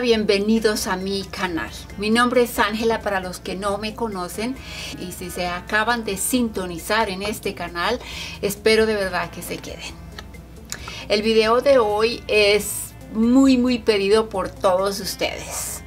bienvenidos a mi canal. Mi nombre es Ángela para los que no me conocen y si se acaban de sintonizar en este canal, espero de verdad que se queden. El video de hoy es muy muy pedido por todos ustedes.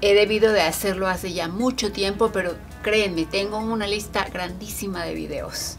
He debido de hacerlo hace ya mucho tiempo, pero créanme, tengo una lista grandísima de videos.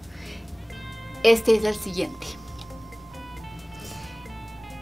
Este es el siguiente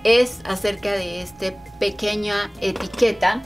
es acerca de esta pequeña etiqueta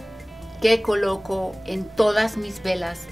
que coloco en todas mis velas.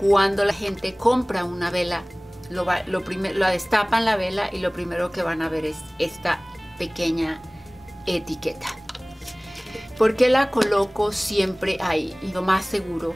Cuando la gente compra una vela lo, lo, lo destapan la vela y lo primero que van a ver es esta pequeña etiqueta. ¿por qué la coloco siempre ahí? y lo más seguro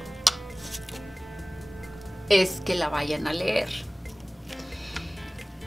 es que la vayan a leer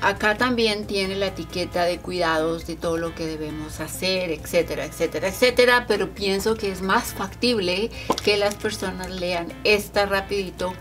Acá también tiene la etiqueta de cuidados de todo lo que debemos hacer, etcétera, etcétera, etcétera. Pero pienso que es más factible que las personas lean esta rapidito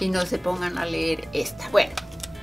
y no se pongan a leer esta. Bueno,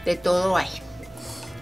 de todo hay.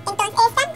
Entonces esta,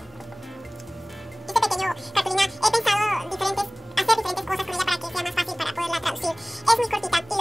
este pequeño cartulina, he pensado diferentes,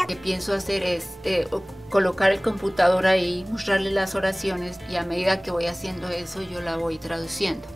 lo que pienso hacer es eh, colocar el computador ahí, mostrarle las oraciones y a medida que voy haciendo eso yo la voy traduciendo.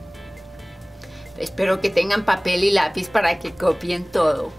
Espero que tengan papel y lápiz para que copien todo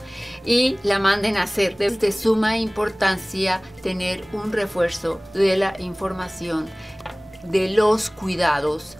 y la manden a hacer. Es de suma importancia tener un refuerzo de la información, de los cuidados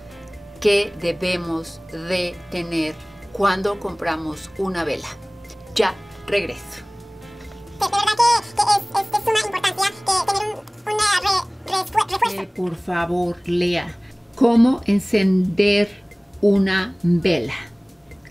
que debemos de tener cuando compramos una vela. Ya regreso. Es, suma importancia que tener una. Eh, por favor, lea. ¿Cómo encender una vela?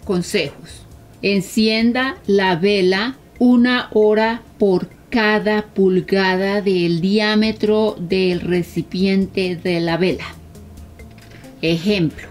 Consejos. Encienda la vela una hora por cada pulgada del diámetro del recipiente de la vela. Ejemplo.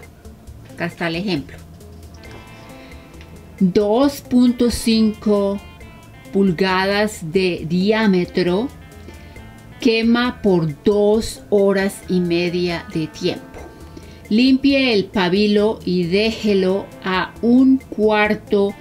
Acá está el ejemplo. 2.5 pulgadas de diámetro quema por dos horas y media de tiempo. Limpie el pabilo y déjelo a un cuarto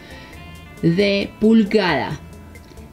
de pulgada.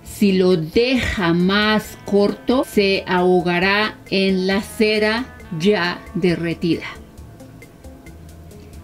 Si lo deja más corto, se ahogará en la cera ya derretida.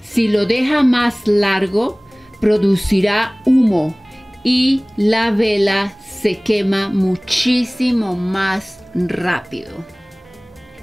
Si lo deja más largo, producirá humo y la vela se quema muchísimo más rápido.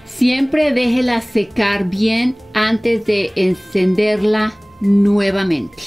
Siempre déjela secar bien antes de encenderla nuevamente.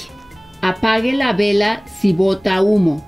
Apague la vela si bota humo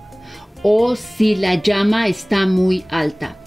o si la llama está muy alta.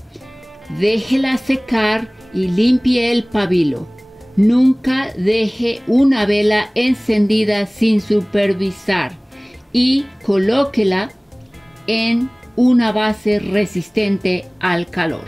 Déjela secar y limpie el pabilo. Nunca deje una vela encendida sin supervisar y colóquela en una base resistente al calor.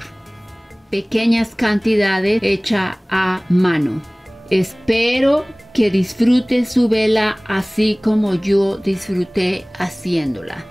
Pequeñas cantidades hecha a mano. Espero que disfrute su vela así como yo disfruté haciéndola.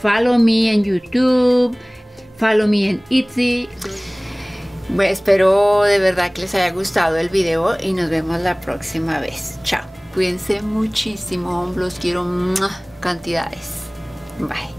Follow me en YouTube, follow me en Etsy. Espero de verdad que les haya gustado el video y nos vemos la próxima vez. Chao. Cuídense muchísimo, los quiero cantidades. Bye.